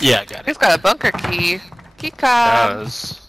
Yeah, I got it. He's got a bunker key. Key card. Does.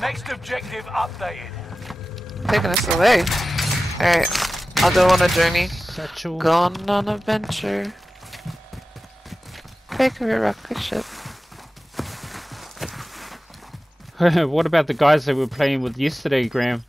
Next objective updated. Taking us away. Alright. I'll go on a journey. Satchel. Gone on a venture. Take me a rocket ship. what about the guys that we were playing with yesterday, Graham?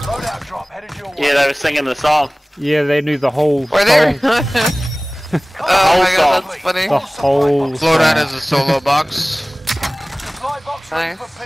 Drop headed your way. Yeah, they were singing the song. Yeah, they knew the whole Were there? song. oh my god, song. that's funny. The whole Float out as a solo box. Supply box ready Nice.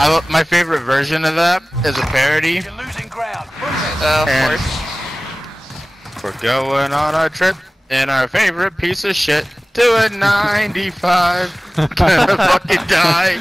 I, my favorite version of that is a parody. You're losing ground. Move it. Oh, of course. We're going on a trip in our favorite piece of shit to a 95. Gonna fucking die.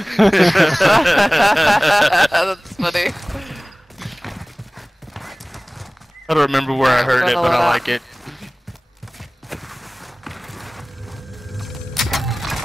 that's funny. I don't remember where I heard it, but I like it.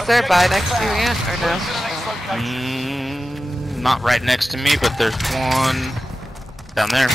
Is there a buy next to you, Ant, or Move to the next no? Mm, not right next to me, but there's one down there.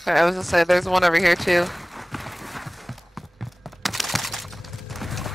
Okay, I was gonna say, there's one over here too.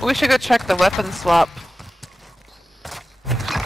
We should go check the weapon swap.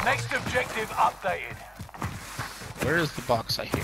Next objective updated. Where is the box I hear?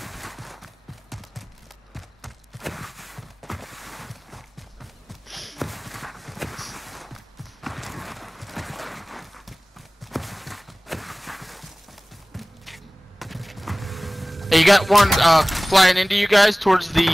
Hey, you got one uh, flying into you guys towards the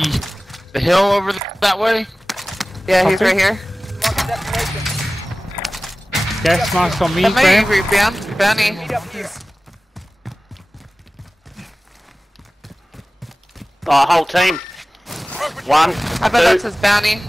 the hill over th that way. Yeah, he's Okay. right here. Gas mask on me, That might Graham. be boun- bounty. Oh, whole team. One, I bet two. that's his bounty.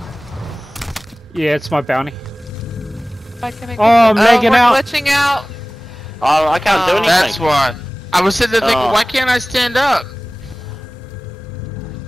Yeah, it's my bounty. Why can't I Oh, I'm the- lagging oh, we're out. glitching out. Oh, I can't do Oh. anything. That's why. I was sitting there thinking, Oh. why can't I stand up?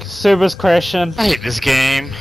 Server's crashing. I hate this game.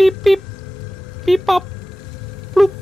Beep beep. Beep pop. Bloop.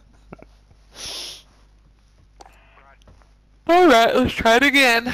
Alright, let's try it again.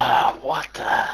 Ah, what the?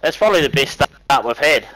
That's probably the best start we've had.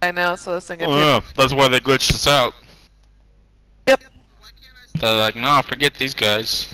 I know, so this thing gets Oh, yeah, that's why they glitched us out. Yep. They're like, no, forget these guys.